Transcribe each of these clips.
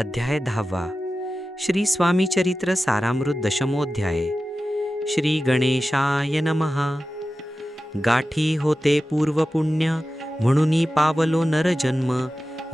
अध्याय दहावा. श्री स्वामी चरित्र सारामृत दशमोध्याय. श्री गणेशाय नमः. गाठी होते पूर्वपुण्य म्हणून पावलो नरजन्म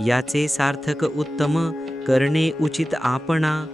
याचे सार्थक उत्तम करणे उचित आपणा.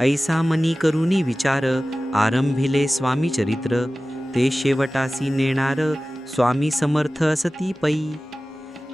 ऐसा मनी करुनी विचार आरंभिले स्वामी चरित्र. ते शेवटासी नेणार स्वामी समर्थ असती पै.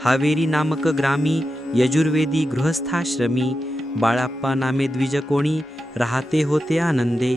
हावेरी नामक ग्रामी यजुर्वेदी गृहस्थाश्रमी बाळाप्पा नामे द्विज कोणी राहते होते आनंदे.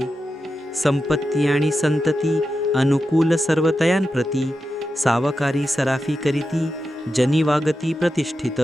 संपत्ती आणि संतती अनुकूल सर्वतयांप्रती. सावकारी सराफी करीती जनी वागती प्रतिष्ठित.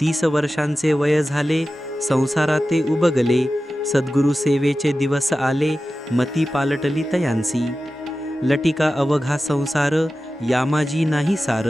तीस वर्षांचे वय झाले संसाराते उबगले. सद्गुरु सेवेचे दिवस आले मती पालटली तयांसी. लटिका अवघा संसार यामाजी नाही सार.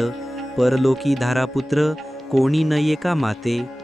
परलोकी धारापुत्र कोणी न येका माते.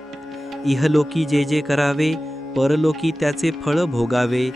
इहलोकी जे जे करावे परलोकी त्याचे फळ भोगावे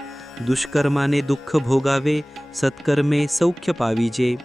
दुष्कर्माने दुःख भोगावे सत्कर्मे सौख्य पाविजे.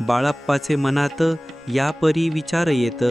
बाळाप्पाचे मनात या परी विचार येत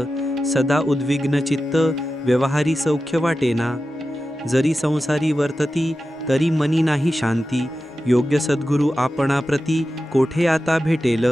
सदा उद्विग्न चित्त व्यवहारी सौख्य वाटेना. जरी संसारी वर्तती तरी मनी नाही शांती योग्य सद्गुरु आपणाप्रती कोठे आता भेटेल?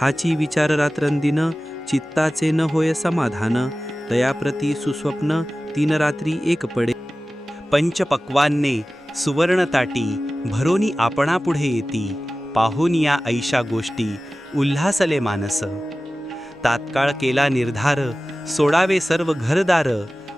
हाची विचार रात्रंदिन चित्ताचे न होय समाधान तयाप्रती सुस्वप्न तीन रात्री एक पडे. पंचपक्वान्ने सुवर्णताटी भरोनी आपणापुढे येती. पाहून या ऐशा गोष्टी उल्हासले मानस. तात्काळ केला निर्धार सोडावे सर्व घरदार.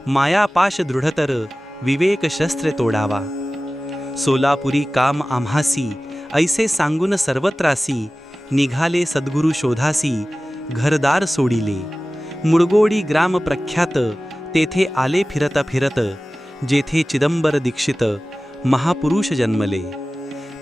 मायापाश दृढतर विवेक शस्त्रे तोडावा. सोलापुरी काम आम्हासी ऐसे सांगून सर्वत्रासी. निघाले सद्गुरु शोधासी घरदार सोडिले. मुळगोडी ग्राम प्रख्यात तेथे आले फिरत फिरत जेथे चिदंबर दीक्षित महापुरुष जन्मले.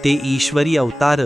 ते ईश्वरी अवतार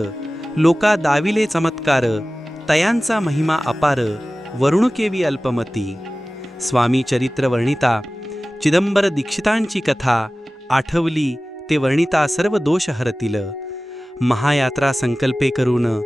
लोका दाविले चमत्कार तयांचा महिमा अपार वरुणकेवी अल्पमती. स्वामी चरित्र वर्णिता चिदंबर दीक्षितांची कथा आठवली ते वर्णिता सर्व दोष हरतील. महायात्रा संकल्पे करून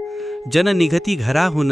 जननिघती घराहून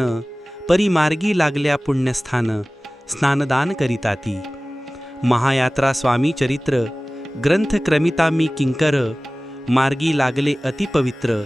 परिमार्गी लागल्या पुण्यस्थान स्नानदान करिता ती. महायात्रा स्वामी चरित्र ग्रंथ क्रमिता मी किंकर मार्गी लागले अतिपवित्र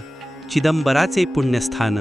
चिदंबराचे पुण्यस्थान.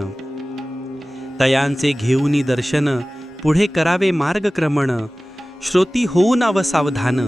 तयांचे घेऊनी दर्शन पुढे करावे मार्गक्रमण श्रोती होऊन अवसावधान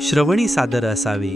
श्रवणी सादर असावे.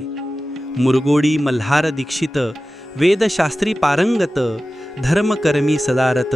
मुरगोडी मल्हार दीक्षित वेदशास्त्री पारंगत धर्मकर्मी सदारत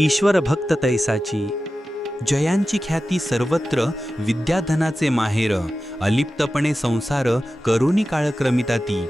ईश्वर भक्त तैसाची. जयांची ख्याती सर्वत्र विद्याधनाचे माहेर अलिप्तपणे संसार करुणी काळक्रमिताती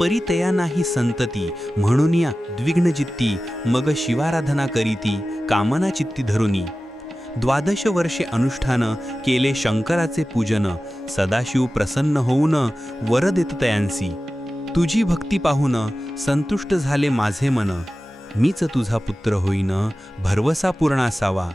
परितया नाही संतती म्हणून या द्विग्नजित्ती मग शिवाराधना करीती कामना चित्ती धरुनी. द्वादश वर्षे अनुष्ठान केले शंकराचे पूजन सदाशिव प्रसन्न होऊन वर देत तयांसी. तुझी भक्ती पाहून संतुष्ट झाले माझे मन. मीच तुझा पुत्र होईन भरवसा पूर्ण असावा.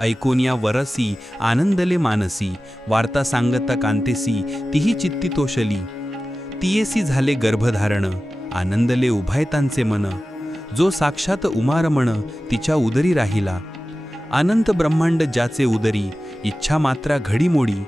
ऐकून या वरसी आनंदले मानसी वार्ता सांगता कांतेसी तीही चित्ती तोषली. तियेसी झाले गर्भधारण आनंदले उभायतांचे मन. जो साक्षात उमारमण तिच्या उदरी राहिला. अनंत ब्रह्मांड ज्याचे उदरी इच्छा मात्रा घडीमोडी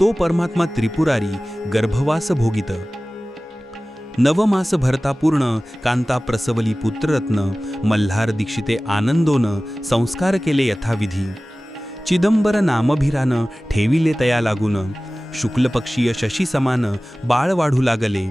तो परमात्मा त्रिपुरारी गर्भवास भोगित. नवमास भरता पूर्ण कांता प्रसवली पुत्ररत्न मल्हार दीक्षिते आनंदोन संस्कार केले यथाविधी. चिदंबर नामभिरान ठेविले तया लागून. शुक्लपक्षीय शशी समान बाळ वाढू लागले.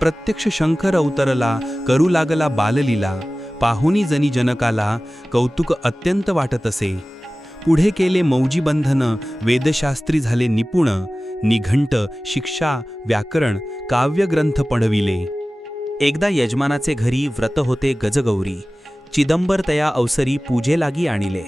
प्रत्यक्ष शंकर अवतरला करू लागला बाललीला. पाहुनी जनी जनकाला कौतुक अत्यंत वाटत असे. पुढे केले मौजीबंधन वेदशास्त्री झाले निपुण निघंट शिक्षा व्याकरण काव्यग्रंथ पढविले. एकदा यजमानाचे घरी व्रत होते गजगौरी चिदंबर तया अवसरी पूजे लागी आणिले.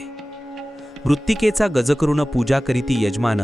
मृत्तिकेचा गजकरून पूजा करीती यजमान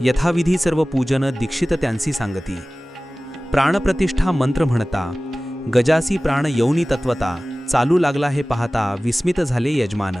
यथाविधी सर्व पूजन दीक्षित त्यांसी सांगती. प्राणप्रतिष्ठा मंत्र म्हणता गजासी प्राण यौनी तत्वता चालू लागला हे पाहता विस्मित झाले यजमान.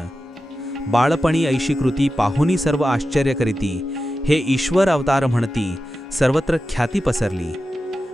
बाळपणी ऐशी कृती पाहुनी सर्व आश्चर्य करीती. हे ईश्वर अवतार म्हणती सर्वत्र ख्याती पसरली.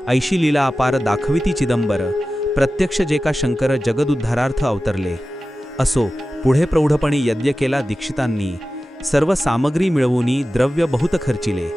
ऐशी लीला अपार दाखविती चिदंबर प्रत्यक्ष जे का शंकर जगदुद्धारार्थ अवतरले. असो पुढे प्रौढपणी यज्ञ केला दीक्षितांनी. सर्व सामग्री मिळवूनी द्रव्य बहुत खर्चिले.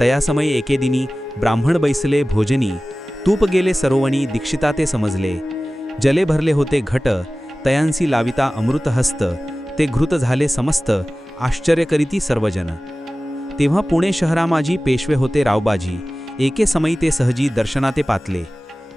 तयासमयी एके दिनी ब्राह्मण बैसले भोजनी. तूप गेले सरोवणी दीक्षिता ते समजले. जले भरले होते घट तयांसी लाविता अमृतहस्त. ते घृत झाले समस्त आश्चर्य करीती सर्वजन. तेव्हा पुणे शहरामाजी पेशवे होते रावबाजी. एके समयी ते सहजी दर्शनाते पातले.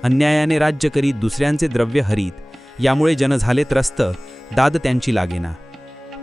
अन्यायाने राज्य करीत दुसऱ्यांचे द्रव्य हरीत. यामुळे जन झाले त्रस्त दाद त्यांची लागेना.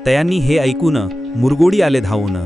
तयांनी हे ऐकून मुरगोडी आले धावून.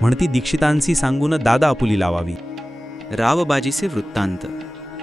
म्हणती दीक्षितांशी सांगून दादा आपुली लावावी. रावबाजीचे वृत्तांत.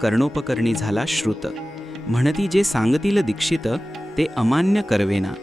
कर्णोपकर्णी झाला श्रुत. म्हणती जे सांगतील दीक्षित ते अमान्य करवेना.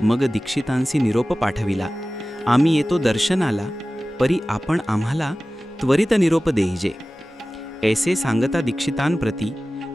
मग दीक्षितांसी निरोप पाठविला. आम्ही येतो दर्शनाला परी आपण आम्हाला त्वरित निरोप देईजे. ऐसे सांगता दीक्षितांप्रती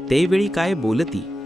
ते वेळी काय बोलती?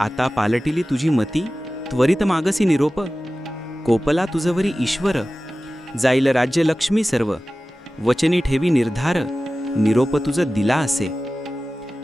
आता पालटिली तुझी मती त्वरित मागसी निरोप. कोपला तुझवरी ईश्वर. जाईल राज्य लक्ष्मी सर्व. वचनी ठेवी निर्धार निरोप तुझं दिला असे.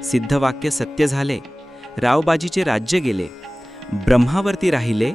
सिद्धवाक्य सत्य झाले. रावबाजीचे राज्य गेले. ब्रह्मावरती राहिले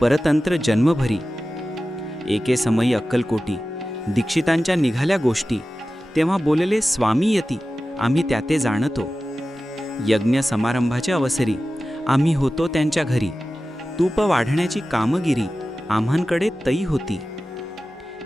परतंत्र जन्मभरी. एके समयी अक्कलकोटी दीक्षितांच्या निघाल्या गोष्टी तेव्हा बोलले स्वामी यती आम्ही त्या ते जाणतो. यज्ञ समारंभाच्या अवसरी आम्ही होतो त्यांच्या घरी. तूप वाढण्याची कामगिरी आम्हांकडे तई होती.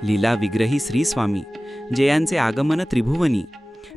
लीला विग्रही श्री स्वामी जयांचे आगमन त्रिभुवनी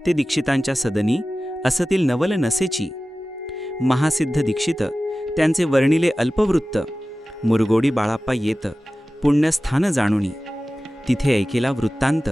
ते दीक्षितांच्या सदनी असतील नवल नसेची. महासिद्ध दीक्षित त्यांचे वर्णिले अल्पवृत्त मुरगोडी बाळाप्पा येत पुण्यस्थान जाणुनी. तिथे ऐकेला वृत्तांत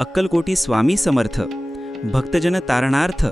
अक्कलकोटी स्वामी समर्थ भक्तजन तारणार्थ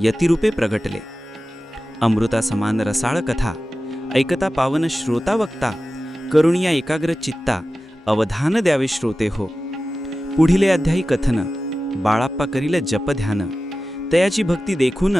यतिरूपे प्रगटले. अमृता समान रसाळ कथा ऐकता पावन श्रोता वक्ता करुणिया एकाग्र चित्ता अवधान द्यावे श्रोते हो. पुढिले अध्यायी कथन बाळाप्पा करील जपध्यान तयाची भक्ती देखून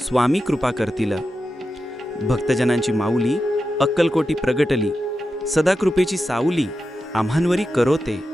स्वामी कृपा करतील. भक्तजनांची माऊली अक्कलकोटी प्रगटली. सदाकृपेची सावली आम्हांवरी करोते.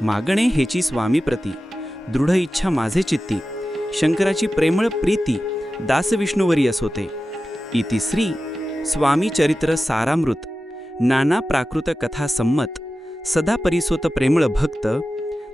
मागणे हेची स्वामी प्रती. दृढ इच्छा माझे चित्ती. शंकराची प्रेमळ प्रीती दासविष्णुवरी असोते. इति श्री स्वामी चरित्र सारामृत. नाना प्राकृत कथा संमत. सदा परिसोत प्रेमळ भक्त.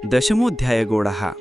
दशमोध्याय गोडहा.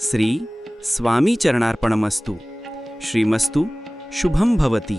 श्री स्वामी चरणार्पणमस्तु. श्रीमस्तु शुभम भवती.